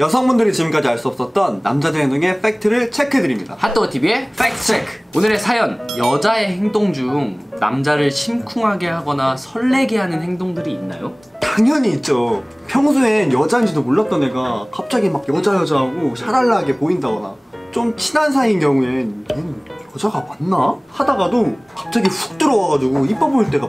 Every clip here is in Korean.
여성분들이 지금까지 알 수 없었던 남자들 행동의 팩트를 체크해드립니다. 핫도그TV의 팩트체크 오늘의 사연 여자의 행동 중 남자를 심쿵하게 하거나 설레게 하는 행동들이 있나요? 당연히 있죠. 평소엔 여자인지도 몰랐던 애가 갑자기 막 여자 여자하고 샤랄라하게 보인다거나 좀 친한 사이인 경우엔 얘는 여자가 맞나? 하다가도 갑자기 훅 들어와가지고 이뻐 보일 때가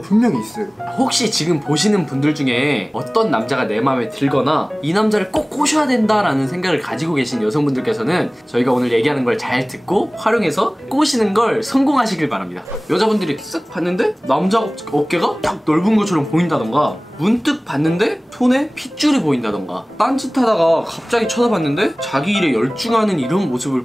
분명히 있어요. 혹시 지금 보시는 분들 중에 어떤 남자가 내 마음에 들거나 이 남자를 꼭 꼬셔야 된다라는 생각을 가지고 계신 여성분들께서는 저희가 오늘 얘기하는 걸 잘 듣고 활용해서 꼬시는 걸 성공하시길 바랍니다. 여자분들이 쓱 봤는데 남자 어깨가 딱 넓은 것처럼 보인다던가 문득 봤는데 손에 핏줄이 보인다던가 딴짓하다가 갑자기 쳐다봤는데 자기 일에 열중하는 이런 모습을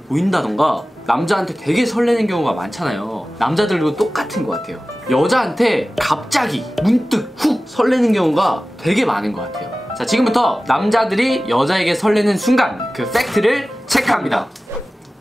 보인다던가 남자한테 되게 설레는 경우가 많잖아요. 남자들도 똑같은 것 같아요. 여자한테 갑자기 문득 훅 설레는 경우가 되게 많은 것 같아요. 자, 지금부터 남자들이 여자에게 설레는 순간 그 팩트를 체크합니다.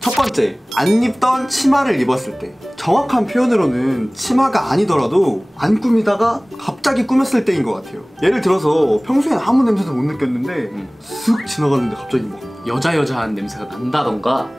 첫 번째, 안 입던 치마를 입었을 때. 정확한 표현으로는 치마가 아니더라도 안 꾸미다가 갑자기 꾸몄을 때인 것 같아요. 예를 들어서 평소엔 아무 냄새도 못 느꼈는데 음. 쓱 지나갔는데 갑자기 막, 여자 여자한 냄새가 난다던가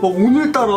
막 오늘따라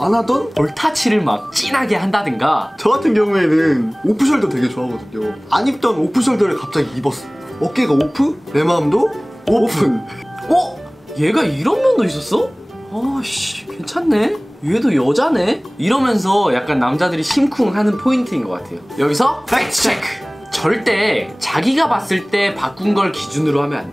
안 하던 볼타치를 막 진하게 한다든가 저 같은 경우에는 오프숄더 되게 좋아하거든요. 안 입던 오프숄더를 갑자기 입었어. 어깨가 off? 내 마음도 오픈. 어? 얘가 이런 면도 있었어? 아씨 괜찮네 얘도 여자네 이러면서 약간 남자들이 심쿵하는 포인트인 것 같아요 여기서 fact check 절대 자기가 봤을 때 바꾼 걸 기준으로 하면 안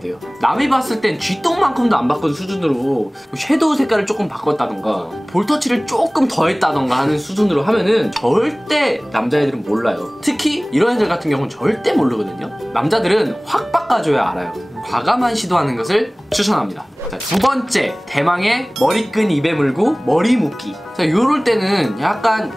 돼요. 남이 봤을 땐 쥐똥만큼도 안 바꾼 수준으로 섀도우 색깔을 조금 바꿨다던가 볼터치를 조금 더 했다던가 하는 수준으로 하면은 절대 남자애들은 몰라요. 특히 이런 애들 같은 경우는 절대 모르거든요. 남자들은 확 바꿔줘야 알아요. 과감한 시도하는 것을 추천합니다. 자, 두 번째 대망의 머리끈 입에 물고 머리 묶기. 자 요럴 때는 약간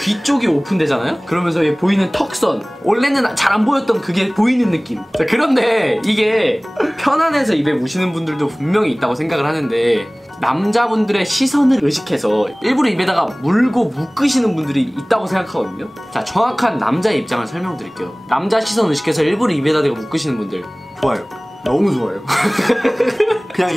귀 쪽이 오픈되잖아요? 그러면서 얘 보이는 턱선 원래는 잘 안 보였던 그게 보이는 느낌 자 그런데 이게 편안해서 입에 무시는 분들도 분명히 있다고 생각을 하는데 남자분들의 시선을 의식해서 일부러 입에다가 물고 묶으시는 분들이 있다고 생각하거든요 자 정확한 남자의 입장을 설명드릴게요 남자 시선 의식해서 일부러 입에다 대고 묶으시는 분들 좋아요. 너무 좋아요. 그냥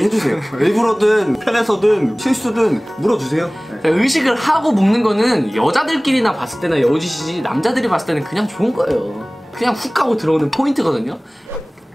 해주세요. 일부러든 편해서든 실수든 물어주세요. 네. 자, 의식을 하고 묶는 거는 여자들끼리나 봤을 때나 여우짓이지 남자들이 봤을 때는 그냥 좋은 거예요 그냥 훅 하고 들어오는 포인트거든요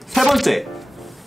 세 번째,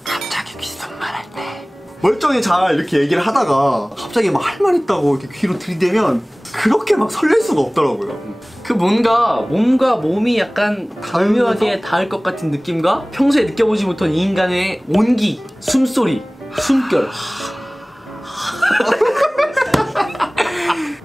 갑자기 귓속말 할 때 멀쩡히 잘 이렇게 얘기를 하다가 갑자기 막 할 말 있다고 이렇게 귀로 들이대면 그렇게 막 설렐 수가 없더라고요. 그 뭔가 몸과 몸이 약간 강묘하게 닿을 것 같은 느낌과 평소에 느껴보지 못한 이 인간의 온기, 숨소리, 숨결.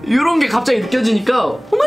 이런 게 갑자기 느껴지니까 어머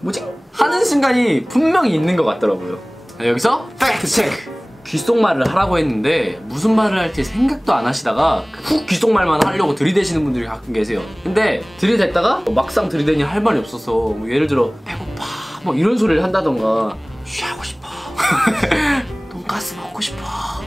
뭐지? 하는 순간이 분명히 있는 것 같더라고요. 자, 여기서 팩트 체크 귓속말을 하라고 했는데 무슨 말을 할지 생각도 안 하시다가 훅 귓속말만 하려고 들이대시는 분들이 가끔 계세요. 근데 들이댔다가 막상 들이대니 할 말이 없어서 뭐 예를 들어 배고파 뭐 이런 소리를 한다던가 쉬하고 싶어. 돈가스 먹고 싶어.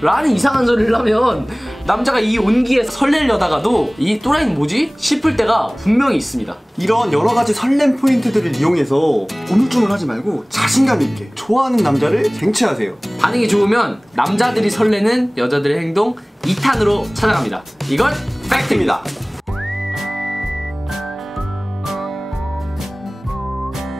라는 이상한 소리를 하면 남자가 이 온기에 설레려다가도 이 또라이는 뭐지? 싶을 때가 분명히 있습니다 이런 여러 가지 설렘 포인트들을 이용해서 우물쭈물 하지 말고 자신감 있게 좋아하는 남자를 쟁취하세요. 반응이 좋으면 남자들이 설레는 여자들의 행동 2탄으로 찾아갑니다 이건 팩트입니다